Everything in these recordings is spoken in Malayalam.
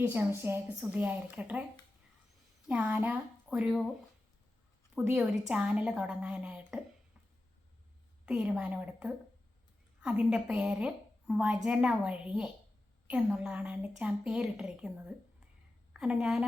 ഈശോമിശിയായിട്ട് സ്തുതിയായിരിക്കട്ടെ ഞാൻ ഒരു പുതിയ ഒരു ചാനൽ തുടങ്ങാനായിട്ട് തീരുമാനമെടുത്ത് അതിന്റെ പേര് വചന വഴിയെ എന്നുള്ളതാണ് എന്റെ ഞാൻ പേരിട്ടിരിക്കുന്നത്. കാരണം ഞാൻ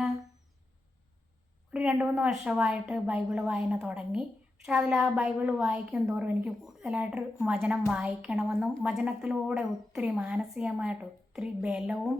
ഒരു രണ്ട് മൂന്ന് വർഷമായിട്ട് ബൈബിൾ വായന തുടങ്ങി. പക്ഷെ അതിൽ ആ ബൈബിൾ വായിക്കും തോറും എനിക്ക് കൂടുതലായിട്ട് വചനം വായിക്കണമെന്നും വചനത്തിലൂടെ ഒത്തിരി മാനസികമായിട്ട് ഒത്തിരി ബലവും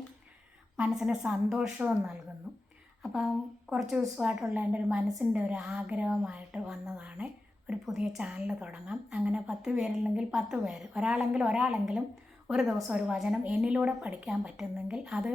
മനസ്സിന് സന്തോഷവും നൽകുന്നു. അപ്പം കുറച്ച് ദിവസമായിട്ടുള്ള എന്റെ ഒരു മനസ്സിന്റെ ഒരു ആഗ്രഹമായിട്ട് വന്നതാണ് ഒരു പുതിയ ചാനൽ തുടങ്ങാം അങ്ങനെ പത്ത് പേരില്ലെങ്കിൽ പത്ത് പേര് ഒരാളെങ്കിലും ഒരാളെങ്കിലും ഒരു ദിവസം ഒരു വചനം എന്നിലൂടെ പഠിക്കാൻ പറ്റുന്നെങ്കിൽ അത്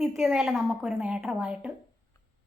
നിത്യതയിൽ നമുക്കൊരു നേട്ടമായിട്ട്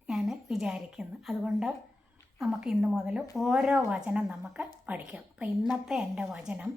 ഞാൻ വിചാരിക്കുന്നു. അതുകൊണ്ട് നമുക്ക് ഇന്ന് മുതൽ ഓരോ വചനം നമുക്ക് പഠിക്കാം. അപ്പം ഇന്നത്തെ എന്റെ വചനം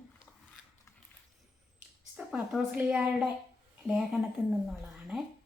പത്തോസ്ലിയായുടെ ലേഖനത്തിൽ നിന്നുള്ളതാണ്.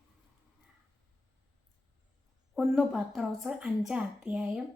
ഒന്ന് പത്രോസ് അഞ്ചാം അധ്യായം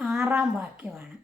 ആറാം വാക്യമാണ്.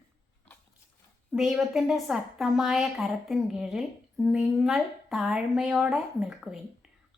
ദൈവത്തിന്റെ ശക്തമായ കരത്തിൻ കീഴിൽ നിങ്ങൾ താഴ്മയോടെ നിൽക്കുവിൻ.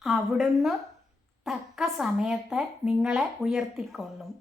അവിടുന്ന് തക്ക സമയത്ത് നിങ്ങളെ ഉയർത്തിക്കൊള്ളും.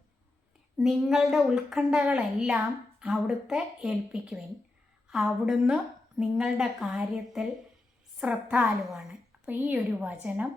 നിങ്ങളുടെ ഉത്കണ്ഠകളെല്ലാം അവിടുത്തെ ഏൽപ്പിക്കുവിൻ. അവിടുന്ന് നിങ്ങളുടെ കാര്യത്തിൽ ശ്രദ്ധാലുവാണ്. അപ്പോൾ ഈ ഒരു വചനം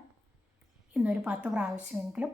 ഇന്നൊരു പത്ത് പ്രാവശ്യമെങ്കിലും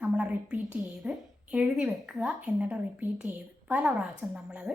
നമ്മൾ റിപ്പീറ്റ് ചെയ്ത് എഴുതി വെക്കുക എന്നിട്ട് റിപ്പീറ്റ് ചെയ്ത് പല പ്രാവശ്യം നമ്മളത്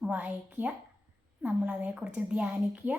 വായിക്കുക നമ്മളതേക്കുറിച്ച് ധ്യാനിക്കുക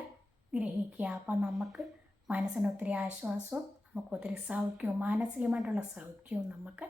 ഗ്രഹിക്കുക. അപ്പം നമുക്ക് മനസ്സിന് ഒത്തിരി ആശ്വാസവും നമുക്ക് ഒത്തിരി സൗഖ്യവും മാനസികമായിട്ടുള്ള സൗഖ്യവും നമുക്ക്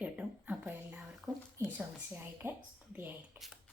കിട്ടും. അപ്പോൾ എല്ലാവർക്കും ഈശോ മിശിഹായിക്ക് സ്തുതിയായിരിക്കും